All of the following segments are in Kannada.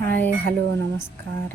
ಹಾಯ್, ಹಲೋ, ನಮಸ್ಕಾರ.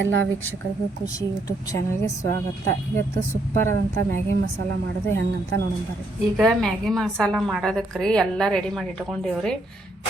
ಎಲ್ಲ ವೀಕ್ಷಕರಿಗೂ ಖುಷಿ ಯೂಟ್ಯೂಬ್ ಚಾನಲ್ಗೆ ಸ್ವಾಗತ. ಇವತ್ತು ಸೂಪರ್ ಆದಂಥ ಮ್ಯಾಗಿ ಮಸಾಲ ಮಾಡೋದು ಹೆಂಗಂತ ನೋಡೋಣ ಬರ್ರಿ. ಈಗ ಮ್ಯಾಗಿ ಮಸಾಲ ಮಾಡೋದಕ್ಕೆ ರೀ ಎಲ್ಲ ರೆಡಿ ಮಾಡಿ ಇಟ್ಕೊಂಡೀವ್ರಿ.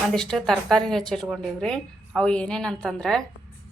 ಒಂದಿಷ್ಟು ತರಕಾರಿ ಹೆಚ್ಚಿಟ್ಕೊಂಡಿವ್ರಿ ಅವು ಏನೇನಂತಂದ್ರೆ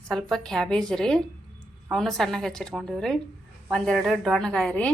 ಸ್ವಲ್ಪ ಕ್ಯಾಬೇಜ್ ರೀ ಅವನ್ನು ಸಣ್ಣಗೆ ಹೆಚ್ಚಿಟ್ಕೊಂಡಿವ್ರಿ ಒಂದೆರಡು ಡೊಣ್ಣಗಾಯಿ ರೀ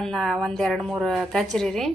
ಒಂದು ಒಂದೆರಡು ಮೂರು ಗಜ್ಜರಿ ರೀ,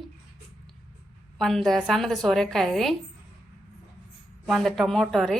ಒಂದು ಸಣ್ಣದ ಸೋರೆಕಾಯಿ ರೀ ಒಂದು ಟೊಮೊಟೊ ರೀ,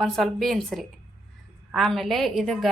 ಒಂದು ಸ್ವಲ್ಪ ಬೀನ್ಸ್ ರೀ. ಆಮೇಲೆ ಇದು ಗ,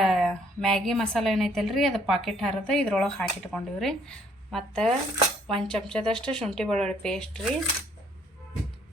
ಮ್ಯಾಗಿ ಮಸಾಲ ಏನೈತಲ್ಲ ರೀ ಅದು ಪಾಕೆಟ್ ಹರಿದು ಇದ್ರೊಳಗೆ ಹಾಕಿಟ್ಕೊಂಡಿವಿ ರೀ. ಮತ್ತು ಒಂದು ಚಮಚದಷ್ಟು ಶುಂಠಿ ಬೆಳ್ಳುಳ್ಳಿ ಪೇಸ್ಟ್ ರೀ.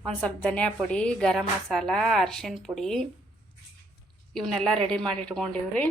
ಒಂದು ಸ್ವಲ್ಪ ಧನಿಯಾ ಪುಡಿ, ಗರಂ ಮಸಾಲ, ಅರ್ಶಿಣ ಪುಡಿ ಇವನ್ನೆಲ್ಲ ರೆಡಿ ಮಾಡಿ ಇಟ್ಕೊಂಡಿವಿ ರೀ.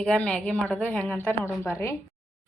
ಈಗ ಮ್ಯಾಗಿ ಮಾಡೋದು ಹೆಂಗಂತ ನೋಡೋಣ ಬರ್ರಿ.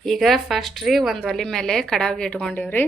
ಈಗ ಫಸ್ಟ್ ರೀ ಒಂದು ಒಲೆ ಮೇಲೆ ಕಡಾವಿಗೆ ಇಟ್ಕೊಂಡಿವಿ ರೀ.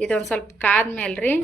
ಇದೊಂದು ಸ್ವಲ್ಪ ಕಾದ ಮೇಲೆ ರೀ.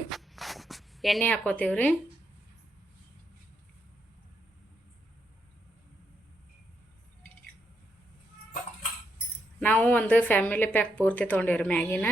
ಎಣ್ಣೆ ಹಾಕೋತೀವಿ ರೀ ನಾವು ಒಂದು ಫ್ಯಾಮಿಲಿ ಪ್ಯಾಕ್ ಪೂರ್ತಿ ತೊಗೊಂಡಿವ್ರಿ ಮ್ಯಾಗಿನ.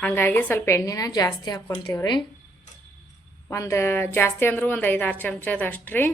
ಹಾಗಾಗಿ ಸ್ವಲ್ಪ ಎಣ್ಣೆನ ಜಾಸ್ತಿ ಹಾಕ್ಕೊತೀವಿ ರೀ ಒಂದು ಜಾಸ್ತಿ ಅಂದರೂ ಒಂದು ಐದು ಆರು ಚಮಚದಷ್ಟು ರೀ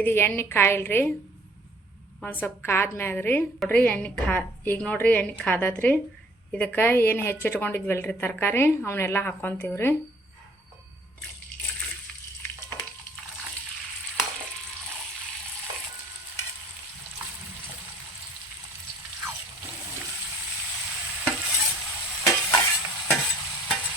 ಇದು ಎಣ್ಣೆ ಕಾಯಿಲ್ರಿ. ಒಂದು ಸ್ವಲ್ಪ ಕಾದ್ಮ್ಯಾಗ ರೀ ನೋಡ್ರಿ ಎಣ್ಣೆ ಖಾ ಈಗ ನೋಡ್ರಿ ಎಣ್ಣೆ ಕಾದತ್ರಿ. ಇದಕ್ಕೆ ಏನು ಹೆಚ್ಚಿಟ್ಕೊಂಡಿದ್ವಲ್ರಿ ತರಕಾರಿ, ಅವನ್ನೆಲ್ಲ ಹಾಕ್ಕೊತೀವಿ ರೀ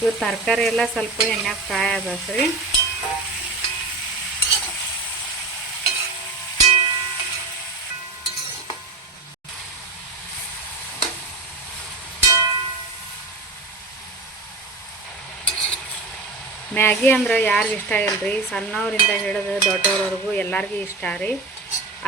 ಇವು ತರಕಾರಿ ಎಲ್ಲ ಸ್ವಲ್ಪ ಎಣ್ಣೆಗೆ ಫ್ರೈ ಆಗ್ಬೇಕು ರೀ ಮ್ಯಾಗಿ ಅಂದ್ರೆ ಯಾರಿಗೂ ಇಷ್ಟ ಇಲ್ರಿ? ಸಣ್ಣವರಿಂದ ಹಿಡಿದು ದೊಡ್ಡವ್ರವರೆಗೂ ಎಲ್ಲರಿಗೂ ಇಷ್ಟ ರೀ.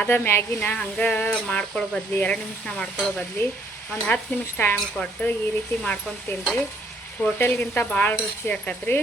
ಅದ ಮ್ಯಾಗಿನ ಹಂಗೆ ಮಾಡ್ಕೊಳ್ಳೋ ಬದ್ಲಿ, ಎರಡು ನಿಮಿಷನ ಮಾಡ್ಕೊಳ್ಳೋ ಬದ್ಲಿ ಒಂದು ಹತ್ತು ನಿಮಿಷ ಟೈಮ್ ಕೊಟ್ಟು ಈ ರೀತಿ ಮಾಡ್ಕೊಂಡು ತಿನ್ರಿ. ಹೋಟೆಲ್ಗಿಂತ ಭಾಳ ರುಚಿ ಆಕತ್ರಿ.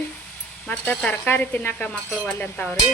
ಮತ್ತು ತರಕಾರಿ ತಿನ್ನಕ್ಕೆ ಮಕ್ಕಳು ಒಲ್ಲೆ ರೀ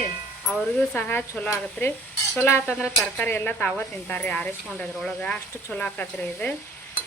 ಅವ್ರಿಗೂ ಸಹ ಚಲೋ ಆಗತ್ತೆ ರೀ ಚಲೋ ಆತಂದ್ರೆ ತರಕಾರಿ ಎಲ್ಲ ತಾವ ತಿಂತಾರೆ ರೀ ಆರಿಸ್ಕೊಂಡದ್ರೊಳಗೆ ಅಷ್ಟು ಚಲೋ ಆಕತ್ರಿ ಇದು.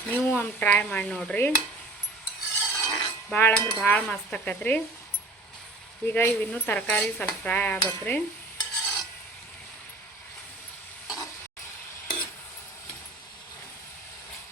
ನೀವು ಒಂದು ಟ್ರೈ ಮಾಡಿ ನೋಡಿರಿ. ಭಾಳ ಅಂದ್ರೆ ಭಾಳ ಮಸ್ತ್ ಆಕತ್ರಿ. ಈಗ ಇವಿನ್ನೂ ತರಕಾರಿ ಸ್ವಲ್ಪ ಫ್ರೈ ಆಗ್ಬೇಕ್ರಿ.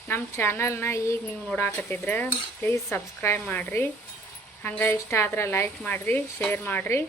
ನಮ್ಮ ಚಾನಲ್ನ ಈಗ ನೀವು ನೋಡಾಕತ್ತಿದ್ರೆ ಪ್ಲೀಸ್ ಸಬ್ಸ್ಕ್ರೈಬ್ ಮಾಡಿರಿ. ಹಂಗೆ ಇಷ್ಟ ಆದ್ರೆ ಲೈಕ್ ಮಾಡಿರಿ ಶೇರ್ ಮಾಡಿರಿ.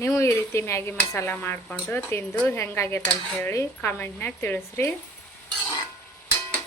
ನೀವು ಈ ರೀತಿ ಮ್ಯಾಗಿ ಮಸಾಲ ಮಾಡಿಕೊಂಡು ತಿಂದು ಹೆಂಗಾಗೈತೆ ಅಂತ ಹೇಳಿ ಕಾಮೆಂಟ್ನಾಗ ತಿಳಿಸ್ರಿ.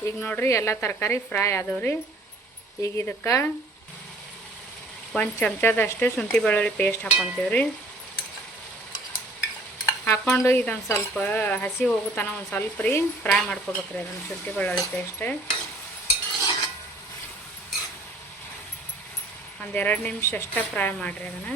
ಈಗ ನೋಡಿರಿ ಎಲ್ಲ ತರಕಾರಿ ಫ್ರೈ ಆದವ್ರಿ. ಈಗ ಇದಕ್ಕೆ ಒಂದು ಚಮಚದಷ್ಟು ಶುಂಠಿ ಬೆಳ್ಳುಳ್ಳಿ ಪೇಸ್ಟ್ ಹಾಕ್ಕೊತೀವಿ ರೀ ಹಾಕ್ಕೊಂಡು ಇದೊಂದು ಸ್ವಲ್ಪ ಹಸಿ ಹೋಗುತ್ತಾನ ಒಂದು ಸ್ವಲ್ಪ ರೀ ಫ್ರೈ ಮಾಡ್ಕೋಬೇಕ್ರಿ ಅದನ್ನು ಶುಂಠಿ ಬೆಳ್ಳುಳ್ಳಿ ಪೇಸ್ಟ್ ಒಂದು ಎರಡು ನಿಮಿಷ ಅಷ್ಟೇ ಫ್ರೈ ಮಾಡಿರಿ ಅದನ್ನು.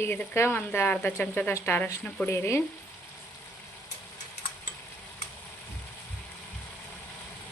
ಈಗ ಇದಕ್ಕೆ ಒಂದು ಅರ್ಧ ಚಮಚದಷ್ಟು ಅರಶಿನ ಪುಡಿ ರೀ.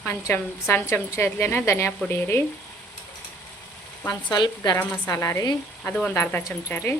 ಒಂದು ಚಮ್ ಸಣ್ಣ ಚಮಚದ್ಲೇ ಧನಿಯಾ ಪುಡಿ ರೀ. ಒಂದು ಸ್ವಲ್ಪ ಗರಂ ಮಸಾಲ ರೀ. ಅದು ಒಂದು ಅರ್ಧ ಚಮಚ ರೀ.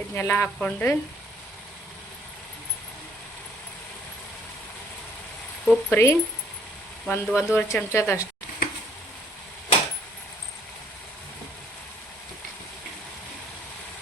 ಇದನ್ನೆಲ್ಲ ಹಾಕ್ಕೊಂಡು ಉಪ್ಪು ರೀ. ಒಂದು ಒಂದೂವರೆ ಚಮಚದಷ್ಟು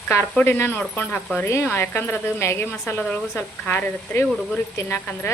ಖಾರ ಪುಡಿನ ನೋಡ್ಕೊಂಡು ಹಾಕೋರಿ ಯಾಕಂದ್ರೆ ಅದು ಮ್ಯಾಗಿ ಮಸಾಲದೊಳಗೂ ಸ್ವಲ್ಪ ಖಾರ ಇರುತ್ತೆ ರೀ. ಹುಡುಗರಿಗೆ ತಿನ್ನಕಂದ್ರೆ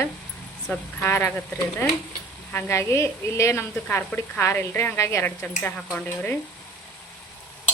ಸ್ವಲ್ಪ ಖಾರ ಆಗತ್ತೆ ರೀ ಇದು ಹಾಗಾಗಿ ಇಲ್ಲೇ ನಮ್ಮದು ಖಾರ ಪುಡಿ ಖಾರ ಇಲ್ಲರಿ ಹಾಗಾಗಿ ಎರಡು ಚಮಚ ಹಾಕೊಂಡಿವ್ರಿ.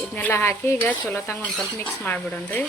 ಇದನ್ನೆಲ್ಲ ಹಾಕಿ ಈಗ ಚಲೋ ತಂಗ ಒಂದು ಸ್ವಲ್ಪ ಮಿಕ್ಸ್ ಮಾಡಿಬಿಡೋಣ್ರಿ.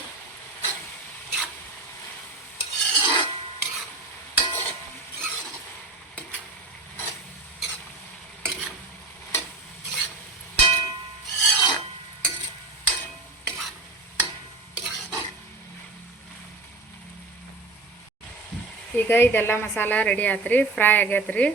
ಈಗ ಇದೆಲ್ಲ ಮಸಾಲ ರೆಡಿ ಆತ್ರಿ ಫ್ರೈ ಆಗೈತ್ರಿ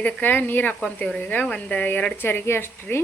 ಇದಕ್ಕೆ ನೀರು ಹಾಕ್ಕೊತೀವ್ರಿ ಈಗ. ಒಂದು ಎರಡು ಚರಿಗೆ ಅಷ್ಟು ರೀ.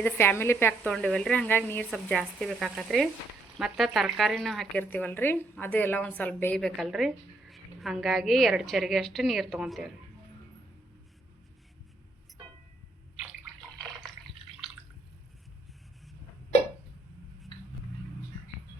ಇದು ಫ್ಯಾಮಿಲಿ ಪ್ಯಾಕ್ ತೊಗೊಂಡಿವಲ್ರಿ, ಹಂಗಾಗಿ ನೀರು ಸ್ವಲ್ಪ ಜಾಸ್ತಿ ಬೇಕಾಕತ್ರಿ. ಮತ್ತು ತರಕಾರಿನೂ ಹಾಕಿರ್ತೀವಲ್ರಿ, ಅದು ಎಲ್ಲ ಒಂದು ಸ್ವಲ್ಪ ಬೇಯ್ಬೇಕಲ್ರಿ. ಹಾಗಾಗಿ ಎರಡು ಚರಿಗೆ ಅಷ್ಟು ನೀರು ತೊಗೊತೀವ್ರಿ.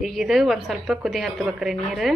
ಈಗ ಇದು ಒಂದು ಸ್ವಲ್ಪ ಕುದಿ ಹತ್ತಬೇಕ್ರಿ ನೀರು.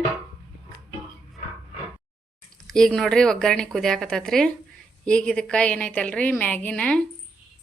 ಈಗ ನೋಡ್ರಿ ಒಗ್ಗರಣೆ ಕುದಿಯಾಕತ್ತೈತ್ರಿ. ಈಗ ಇದಕ್ಕೆ ಏನೈತಲ್ರಿ, ಮ್ಯಾಗಿನ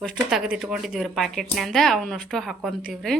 ಅಷ್ಟು ತೆಗೆದಿಟ್ಕೊಂಡಿದ್ದೀವಿ ರೀ ಪಾಕೆಟ್ನಿಂದ ಅವನಷ್ಟು ಹಾಕೊತೀವಿ ರೀ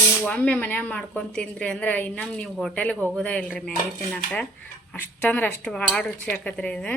ನೀವು ಒಮ್ಮೆ ಮನ್ಯಾಗ ಮಾಡ್ಕೊಂಡು ತಿಂದ್ರಿ ಅಂದ್ರೆ ಇನ್ನೊಮ್ಮೆ ನೀವು ಹೋಟೆಲ್ಗೆ ಹೋಗೋದೇ ಇಲ್ಲರಿ ಮ್ಯಾಗಿ ತಿನ್ನಕ್ಕೆ. ಅಷ್ಟಂದ್ರೆ ಅಷ್ಟು ಭಾಳ ರುಚಿ ಆಕತ್ರಿ ಇದು.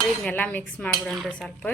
ನೋಡ್ರಿ, ಇದನ್ನೆಲ್ಲ ಮಿಕ್ಸ್ ಮಾಡ್ಬಿಡೋಣ್ರಿ ಸ್ವಲ್ಪ.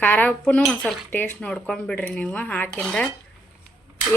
ಖಾರ ಉಪ್ಪು ಒಂದು ಸ್ವಲ್ಪ ಟೇಸ್ಟ್ ನೋಡ್ಕೊಂಬಿಡ್ರಿ ನೀವು ಹಾಕಿಂದ.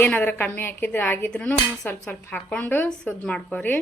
ಏನಾದ್ರೂ ಕಮ್ಮಿ ಹಾಕಿದ್ರೆ ಆಗಿದ್ರೂ ಸ್ವಲ್ಪ ಸ್ವಲ್ಪ ಹಾಕ್ಕೊಂಡು ಸುದ್ದು ಮಾಡ್ಕೋರಿ.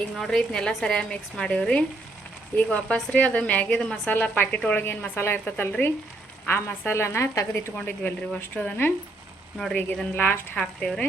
ಈಗ ನೋಡ್ರಿ, ಇದನ್ನೆಲ್ಲ ಸರಿಯಾಗಿ ಮಿಕ್ಸ್ ಮಾಡೀವ್ರಿ. ಈಗ ವಾಪಸ್ ರೀ, ಅದು ಮ್ಯಾಗಿದ ಮಸಾಲ ಪ್ಯಾಕೆಟ್ ಒಳಗೆ ಏನು ಮಸಾಲ ರೀ ಆ ಮಸಾಲಾನ ರೀ ಅಷ್ಟು ಅದನ್ನು. ನೋಡಿರಿ ಈಗ ಇದನ್ನು ಲಾಸ್ಟ್ ಹಾಕ್ತೇವೆ ರೀ.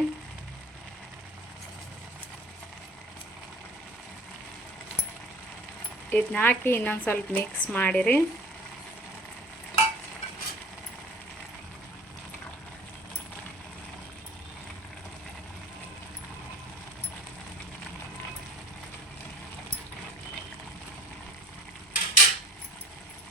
ಇದನ್ನ ಹಾಕಿ ಇನ್ನೊಂದು ಸ್ವಲ್ಪ ಮಿಕ್ಸ್ ಮಾಡಿರಿ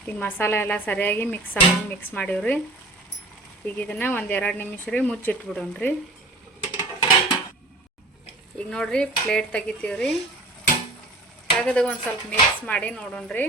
ಈಗ ಮಸಾಲೆ ಎಲ್ಲ ಸರಿಯಾಗಿ ಮಿಕ್ಸ್ ಆಗಿ ಮಿಕ್ಸ್ ಮಾಡೀವ್ರಿ. ಈಗ ಇದನ್ನು ಒಂದು ಎರಡು ನಿಮಿಷ ರೀ ಮುಚ್ಚಿಟ್ಬಿಡೋಣ ರೀ ಈಗ ನೋಡಿರಿ ಪ್ಲೇಟ್ ತೆಗಿತೀವ್ರಿ. ತೆಗೆದು ಒಂದು ಸ್ವಲ್ಪ ಮಿಕ್ಸ್ ಮಾಡಿ ನೋಡೋಣ್ರಿ.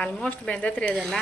ಆಲ್ಮೋಸ್ಟ್ ಬೆಂದತ್ರಿ ಅದೆಲ್ಲ.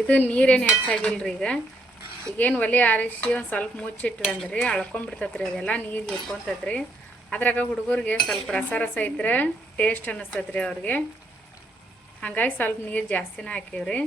ಇದು ನೀರೇನು ಹೆಚ್ಚಾಗಿಲ್ರಿ ಈಗ? ಈಗೇನು ಒಲೆ ಆರಿಸಿ ಒಂದು ಸ್ವಲ್ಪ ಮುಚ್ಚಿಟ್ವಿ ಅಂದ್ರೆ ಅಳ್ಕೊಂಬಿಡ್ತೈತ್ರಿ ಅದೆಲ್ಲ ನೀರು ಇಟ್ಕೊಂತೈತ್ರಿ ಅದ್ರಾಗ ಹುಡುಗರಿಗೆ ಸ್ವಲ್ಪ ರಸ ರಸ ಇದ್ರೆ ಟೇಸ್ಟ್ ಅನ್ನಿಸ್ತೈತ್ರಿ ಅವ್ರಿಗೆ. ಹಾಗಾಗಿ ಸ್ವಲ್ಪ ನೀರು ಜಾಸ್ತಿನೇ ಹಾಕಿವ್ರಿ.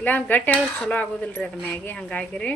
ಇಲ್ಲ ಗಟ್ಟಿ ಆದ್ರೆ ಚಲೋ ಆಗೋದಿಲ್ಲ ರೀ ಅದು ಮ್ಯಾಗಿ ಹಂಗಾಗಿ ರೀ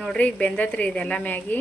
ನೋಡ್ರಿ ಈಗ ಬೆಂದತ್ರಿ ಇದೆಲ್ಲ ಮ್ಯಾಗಿ.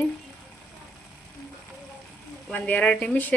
ಒಂದು ಎರಡು ನಿಮಿಷ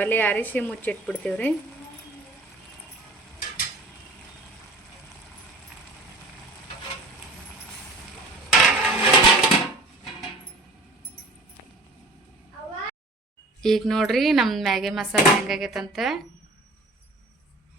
ಒಲೆ ಆರಿಸಿ ಮುಚ್ಚಿಟ್ಬಿಡ್ತೀವಿ ಈಗ ನೋಡ್ರಿ ನಮ್ಮ ಮ್ಯಾಗಿ ಮಸಾಲೆ ಹೆಂಗಾಗೈತಂತೆ.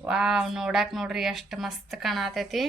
ವಾವ್ ನೋಡಕ್ಕೆ ನೋಡ್ರಿ ಎಷ್ಟು ಮಸ್ತ್ ಕಾಣತೈತಿ.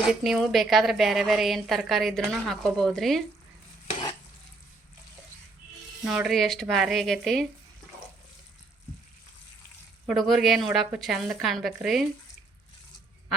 ಇದಕ್ಕೆ ನೀವು ಬೇಕಾದ್ರೆ ಬೇರೆ ಬೇರೆ ಏನು ತರಕಾರಿ ಇದ್ರೂ ಹಾಕೋಬೋದ್ರಿ. ನೋಡ್ರಿ ಎಷ್ಟು ಭಾರಿ ಆಗೈತಿ. ಹುಡುಗರಿಗೆ ನೋಡಕ್ಕೂ ಚಂದ ಕಾಣ್ಬೇಕ್ರಿ.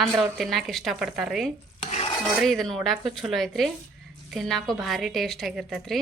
ಅಂದ್ರೆ ಅವ್ರು ತಿನ್ನಕ್ಕೆ ಇಷ್ಟಪಡ್ತಾರೆ ರೀ ನೋಡ್ರಿ ಇದು ನೋಡಕ್ಕೂ ಚಲೋ ಐತ್ರಿ. ತಿನ್ನಕ್ಕೂ ಭಾರಿ ಟೇಸ್ಟ್ ಆಗಿರ್ತೈತೆ ರೀ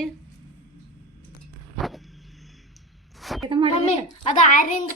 ಅದು ಆರೆಂಜ್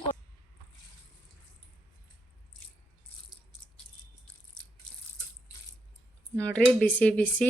ನೋಡ್ರಿ ಬಿಸಿ ಬಿಸಿ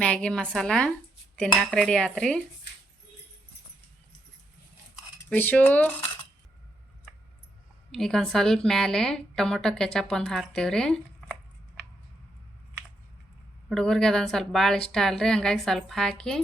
ಮ್ಯಾಗಿ ಮಸಾಲ ತಿನ್ನಕ್ಕೆ ರೆಡಿ ಆತ್ರಿ. ವಿಶು ಈಗ ಒಂದು ಸ್ವಲ್ಪ ಮೇಲೆ ಟೊಮೊಟೊ ಕೆಚಪ್ ಒಂದು ಹಾಕ್ತೀವ್ರಿ. ಹುಡುಗರಿಗೆ ಅದೊಂದು ಸ್ವಲ್ಪ ಭಾಳ ಇಷ್ಟ ಅಲ್ರಿ, ಹಂಗಾಗಿ ಸ್ವಲ್ಪ ಹಾಕಿ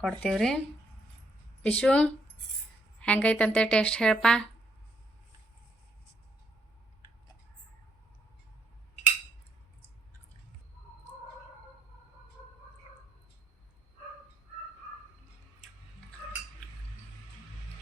ಕೊಡ್ತೀವ್ರಿ. ವಿಶು, ಹೆಂಗೈತಂತೆ ಟೇಸ್ಟ್ ಹೇಳಪ್ಪ?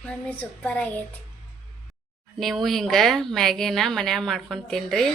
ಮಮ್ಮಿ ಸೂಪರ್ ಆಗೈತಿ. ನೀವು ಹಿಂಗೆ ಮ್ಯಾಗಿನ ಮನ್ಯಾಗ ಮಾಡ್ಕೊಂಡು ತಿನ್ನಿರಿ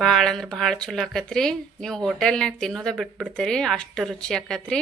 ಭಾಳ ಅಂದ್ರೆ ಭಾಳ ಚಲೋ ಆಕತ್ರಿ. ನೀವು ಹೋಟೆಲ್ನಾಗ ತಿನ್ನೋದ ಬಿಟ್ಬಿಡ್ತೀರಿ, ಅಷ್ಟು ರುಚಿ ಆಕತ್ರಿ.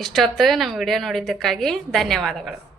ಇಷ್ಟೊತ್ತು ನಮ್ಮ ವಿಡಿಯೋ ನೋಡಿದ್ದಕ್ಕಾಗಿ ಧನ್ಯವಾದಗಳು.